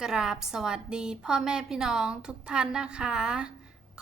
กราบสวัสดีพ่อแม่พี่น้องทุกท่านนะคะ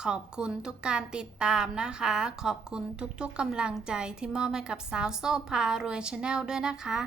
ขอบคุณทุกการติดตามนะคะ ขอบคุณทุกๆกำลังใจที่มอบให้กับสาวโซ่พารวยชาแนลด้วยนะคะ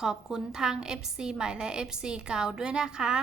ขอบคุณทั้ง FC ใหม่และ FC เก่าด้วยนะคะ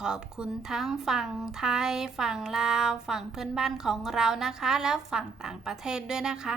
ขอบคุณทั้งฝั่งไทย ฝั่งลาว ฝั่งเพื่อนบ้านของเรานะคะ และฝั่งต่างประเทศด้วยนะคะ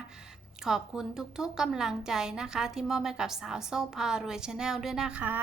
ขอบคุณทุกๆกำลังใจนะคะ ที่มอบให้กับสาวโซ่พารวยชาแนลด้วยนะคะ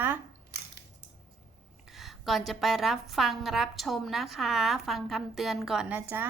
ก่อนจะไปรับฟังรับชมนะคะ ฟังคำเตือนก่อนนะจ๊ะ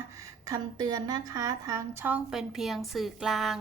คำเตือนนะคะทางช่องเป็นเพียงสื่อกลาง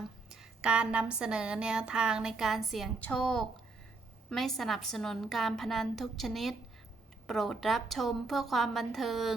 การนำเสนอแนวทางในการเสี่ยงโชค ไม่สนับสนุนการพนันทุกชนิด โปรดรับชมเพื่อความบันเทิง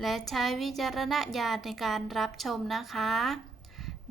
และใช้วิจารณญาณในการรับชมนะคะ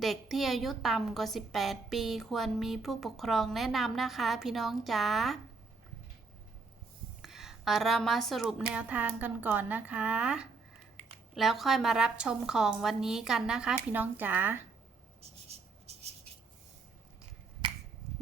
เด็กที่อายุต่ำกว่า 18 ปี ควรมีผู้ปกครองแนะนำนะคะ พี่น้องจ๋า เรามาสรุปแนวทางกันก่อนนะคะ แล้วค่อยมารับชมของวันนี้กันนะคะ พี่น้องจ๋า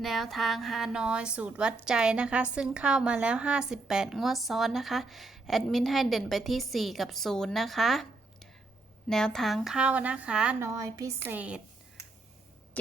แนวทางฮานอยสูตรวัดใจนะคะ ซึ่งเข้ามาแล้ว 58 งวดซ้อนนะคะ แอดมินให้เด่นไปที่ 4 กับ 0 นะคะ แนวทางเข้านะคะนอยพิเศษ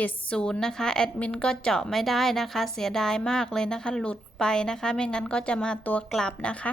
70 นะคะ แอดมินก็เจาะไม่ได้นะคะ เสียดายมากเลยนะคะ หลุดไปนะคะ ไม่งั้นก็จะมาตัวกลับนะคะ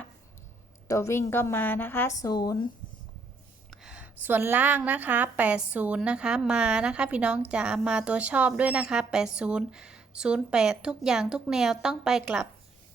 ตัววิ่งก็มานะคะ 0 ส่วนล่างนะคะ 80 นะคะ มานะคะพี่น้องจ๋า มาตัวชอบด้วยนะคะ 80 08 ทุกอย่างทุกแนวต้องไปกลับ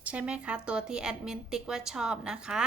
ใช่ไหมคะ ตัวที่แอดมินติ๊กว่าชอบนะคะ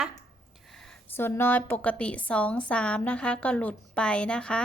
ส่วนน้อยปกติ 2 3 นะคะ ก็หลุดไปนะคะ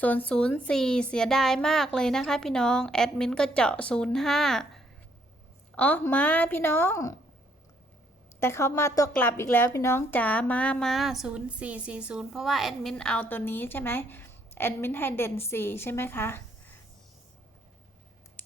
ส่วน 04 เสียดายมากเลยนะคะพี่น้อง แอดมินก็เจาะ 05 อ๋อ มาพี่น้อง แต่เขามาตัวกลับอีกแล้วพี่น้องจ๋า มามา0440 เพราะว่าแอดมินเอาตัวนี้ใช่ไหมแอดมินให้เด่น 4 ใช่ไหมคะ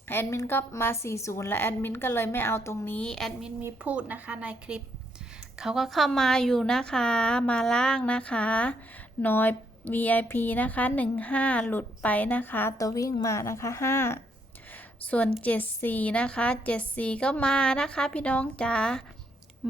แอดมินก็มา 40 แล้วแอดมินก็เลยไม่เอาตรงนี้ แอดมินมีพูดนะคะในคลิป เขาก็เข้ามาอยู่นะคะ มาล่างนะคะ น้อย VIP นะคะ 15 หลุดไปนะคะ ตัววิ่งมานะคะ 5 ส่วน 74 นะคะ 74 ก็มานะคะพี่น้องจ๋า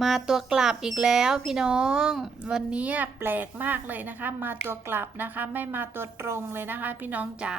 มาตัวกลับอีกแล้วพี่น้อง วันนี้แปลกมากเลยนะคะ มาตัวกลับนะคะ ไม่มาตัวตรงเลยนะคะ พี่น้องจ๋า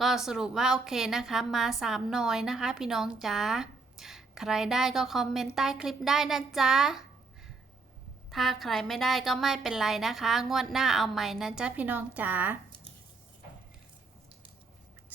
ก็สรุปว่าโอเคนะคะ มา3หน่อยนะคะ พี่น้องจ๋าใครได้ก็คอมเมนต์ใต้คลิปได้นะจ๊ะ ถ้าใครไม่ได้ก็ไม่เป็นไรนะคะ งวดหน้าเอาใหม่นะจ๊ะพี่น้องจ๋า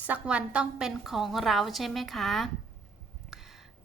สักวันต้องเป็นของเราใช่ไหมคะ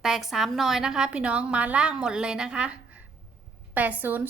แตกสามน้อยนะคะ พี่น้องมาล่างหมดเลยนะคะ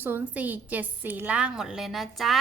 800474 ล่างหมดเลยนะจ๊ะ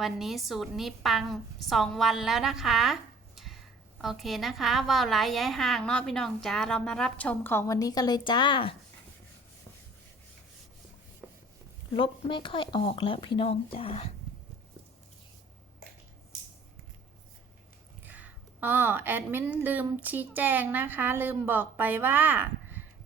วันนี้สูตรนี้ปัง 2 วันแล้วนะคะ โอเคนะคะว่าวไลย้ายห่างเนาะพี่น้องจ้าเรามารับชมของวันนี้กันเลยจ้า ลบไม่ค่อยออกแล้วพี่น้องจ้าอ๋อแอดมินลืมชี้แจงนะคะ ลืมบอกไปว่า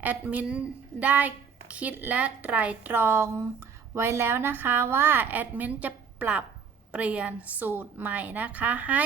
แอดมินได้คิดและไตรตรองไว้แล้วนะคะว่าแอดมินจะปรับเปลี่ยนสูตรใหม่นะคะให้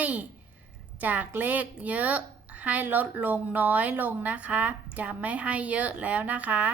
จากเลขเยอะให้ลดลงน้อยลงนะคะ จะไม่ให้เยอะแล้วนะคะ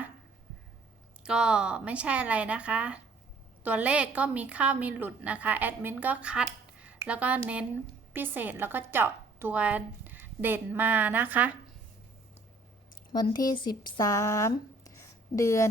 ก็ไม่ใช่อะไรนะคะ ตัวเลขก็มีข้าวมีหลุดนะคะแอดมินก็คัด แล้วก็เน้นพิเศษแล้วก็เจาะตัวเด่นมานะคะ วันที่ 13 เดือน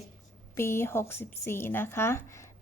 7 ปี 64 นะคะ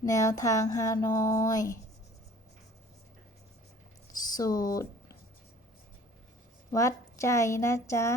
แนวทางฮานอย สูตร วัดใจนะจ๊ะ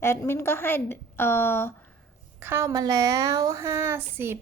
แอดมินก็ให้เอ่อ เข้ามาแล้วห้าสิบ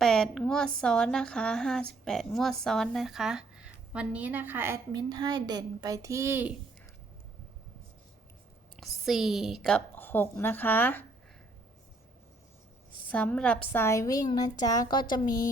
แปดงวดซ้อนนะคะห้าสิบแปดงวดซ้อนนะคะ วันนี้นะคะ แอดมินให้เด่นไปที่สี่กับหกนะคะสำหรับสายวิ่งนะจ๊ะ ก็จะมี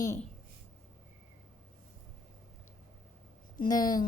หนึ่ง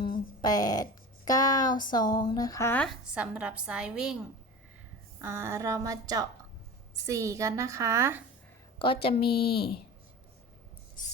แปดเก้าสองนะคะสำหรับสายวิ่ง เรามาเจาะ 4 กันนะคะ ก็จะมี 4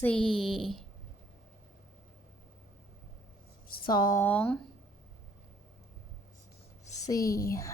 2 4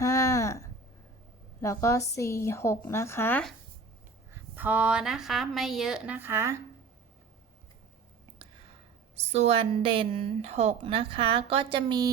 5 แล้วก็ 4 6 นะคะ พอนะคะ ไม่เยอะนะคะ ส่วนเด่น 6 นะคะ ก็จะมี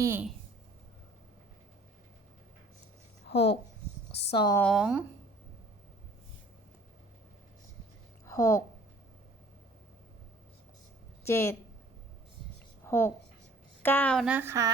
6 2 หกเจ็ดหกเก้านะคะ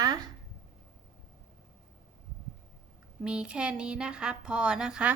มีแค่นี้นะคะพอนะคะ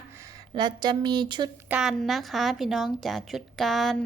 แล้วจะมีชุดกันนะคะ พี่น้องจาชุดกัน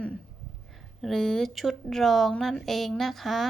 หรือชุดรองนั่นเองนะคะ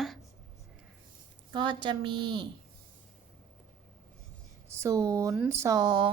ก็จะมีศูนย์สอง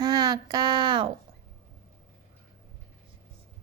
ห้า เก้า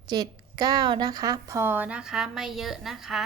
เจ็ดเก้านะคะ พอนะคะไม่เยอะนะคะ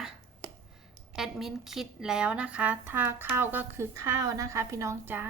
แอดมินคิดแล้วนะคะ ถ้าเข้าก็คือเข้านะคะ พี่น้องจ๋า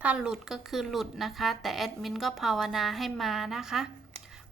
ถ้าหลุดก็คือหลุดนะคะ แต่แอดมินก็ภาวนาให้มานะคะ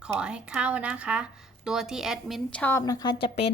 ขอให้เข้านะคะ ตัวที่แอดมินชอบนะคะจะเป็น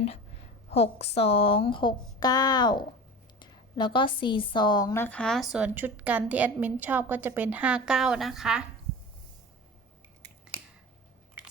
6 2 6 9 แล้วก็ 4 2 นะคะ ส่วนชุดกันที่แอดมินชอบก็จะเป็น 5 9 นะคะ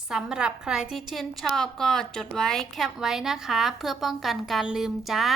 สำหรับใครที่ชื่นชอบก็จดไว้แคปไว้นะคะ เพื่อป้องกันการลืมจ้า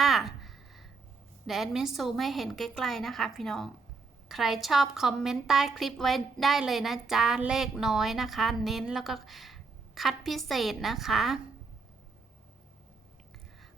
เดี๋ยวแอดมินซูมให้เห็นใกล้ๆนะคะพี่น้อง ใครชอบคอมเมนต์ใต้คลิปไว้ได้เลยนะจ๊ะเลขน้อยนะคะ เน้นแล้วก็คัดพิเศษนะคะ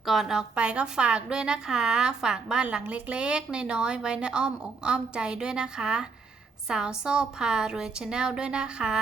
ก่อนออกไปก็ฝากด้วยนะคะ ฝากบ้านหลังเล็กๆน้อยๆไว้ในอ้อมอกอ้อมใจด้วยนะคะ สาวโซ่พารวยชาแนลด้วยนะคะ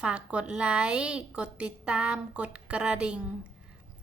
ฝากกดไลค์ กดติดตาม กดกระดิ่ง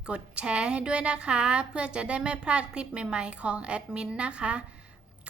กดแชร์ให้ด้วยนะคะ เพื่อจะได้ไม่พลาดคลิปใหม่ๆของแอดมินนะคะ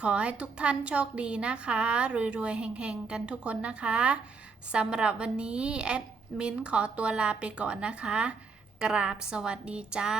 ขอให้ทุกท่านโชคดีนะคะ รวยๆเฮงๆ กันทุกคนนะคะสำหรับวันนี้แอดมินขอตัวลาไปก่อนนะคะ กราบสวัสดีจ้า